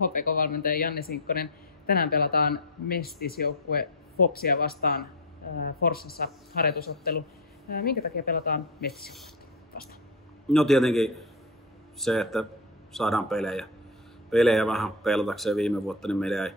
HPK-valmentaja Janne Sinkkonen. Tänään pelataan mestisjoukkue Fopsia vastaan äh, Forssassa harjoitusottelu. Äh, minkä takia pelataan mestisjoukkuetta vastaan? No tietenkin se, että saadaan pelejä. Pelejä vähän pelatakseen viime vuotta, niin meillä jäi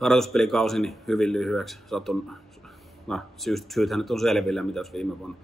harjoituspelikausi niin hyvin lyhyeksi. Satun, no, syyt, syythän nyt on selvillä, mitä jos viime vuonna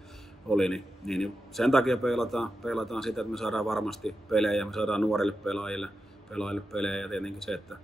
oli, niin, niin sen takia pelataan, pelataan sitä, että me saadaan varmasti pelejä, me saadaan nuorille pelaajille, pelaajille pelejä ja tietenkin se, että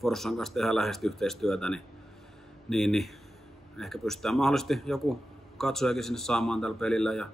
Forssan kanssa tehdään läheisesti yhteistyötä, niin, niin, niin ehkä pystytään mahdollisesti joku katsojakin sinne saamaan tällä pelillä ja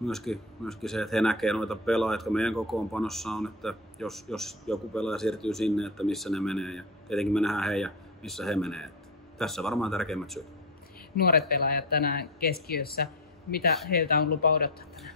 myöskin, myöskin se, että he näkevät noita pelaajia, jotka meidän kokoonpanossa on, että jos, jos joku pelaaja siirtyy sinne, että missä ne menee ja tietenkin me nähdään heidän, missä he menee. Että tässä varmaan tärkeimmät syyt. Nuoret pelaajat tänään keskiössä mitä heiltä on lupa odottaa tänään?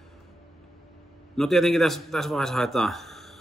No tietenkin tässä, tässä vaiheessa haetaan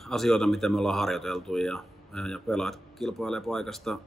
asioita, mitä me ollaan harjoiteltu ja, ja, ja pelaat kilpailee paikasta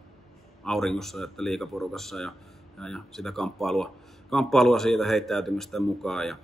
auringossa että liikaporukassa ja, ja, ja sitä kamppailua, kamppailua siitä heittäytymistä mukaan. Ja,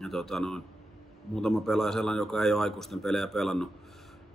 ja tota, noin, muutama pelaaja sellainen, joka ei ole aikuisten pelejä pelannut,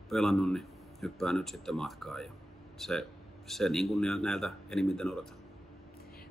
pelannut niin hyppää nyt sitten matkaan. Ja se, se niin kuin näiltä enimmiten odotan.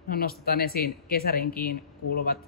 No nostetaan esiin kesärinkiin kuuluvat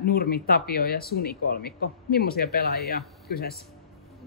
Nurmi, Tapio ja Suni kolmikko. Millaisia pelaajia kyseessä?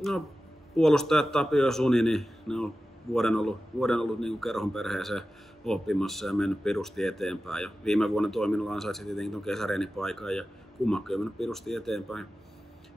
No, puolustajat Tapio ja Suni, niin ne on vuoden ollut, vuoden ollut niin kerhon perheeseen oppimassa ja mennyt pirusti eteenpäin. Ja viime vuonna toiminnolla ansaitsi tietenkin tuon kesäreenipaikan ja kummankin on mennyt pirusti eteenpäin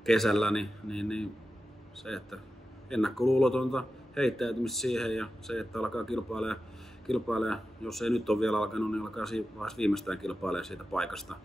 kesällä, niin, niin, niin se, että ennakkoluulotonta heittäytymistä siihen ja se, että alkaa kilpailemaan, kilpailemaan, jos ei nyt ole vielä alkanut, niin alkaa siinä vaiheessa viimeistään kilpailemaan siitä paikasta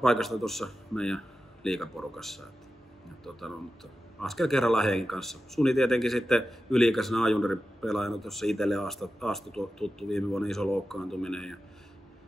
paikasta tuossa meidän liikaporukassa. Että, ja, tota, no, mutta askel kerrallaan heidän kanssa. Suni tietenkin sitten yliikäisenä ajunerin pelaajana tuossa itselle astu, astu tuttu viime vuonna iso loukkaantuminen ja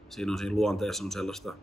siinä on siinä luonteessa on sellaista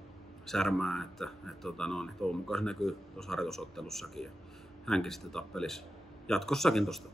särmää, että, että tota, no, niin toivon mukaan se näkyy tuossa harjoitusottelussakin ja hänkin sitten tappelisi jatkossakin tuosta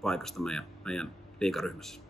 paikasta meidän, meidän liikaryhmässä.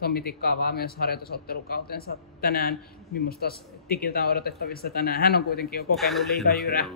Tommi tikkaavaa myös harjoitusottelukautensa tänään. Millaista Tikiltä on odotettavissa tänään? Hän on kuitenkin jo kokenut liikajyrä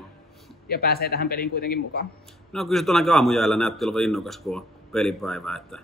ja pääsee tähän peliin kuitenkin mukaan. No kyllä se tuollainen aamujäällä näytti olevan innokas, kun on pelipäivä. Että,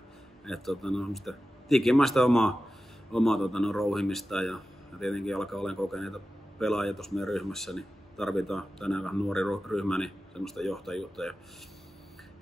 että tota, no, tikimäistä omaa, omaa tota, no, rouhimista ja, ja tietenkin alkaa olemaan kokeneita pelaajia tuossa meidän ryhmässä, niin tarvitaan tänään vähän nuori ryhmä, niin semmoista johtajuutta ja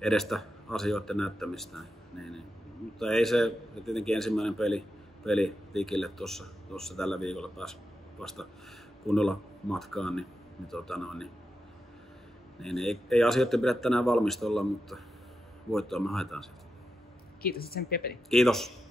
edestä asioiden näyttämistä. Niin, niin mutta ei se, tietenkin ensimmäinen peli, peli Tikille tuossa, tuossa tällä viikolla pääsi vasta kunnolla matkaan, niin, niin, tota no, niin, niin ei, ei asioiden pidä tänään valmistella, mutta voittoa me haetaan sieltä. Kiitos, että sen. Kiitos.